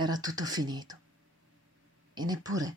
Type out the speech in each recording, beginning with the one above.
era tutto finito. E neppure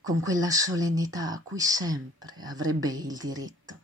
con quella solennità a cui sempre avrebbe il diritto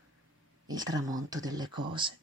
il tramonto delle cose.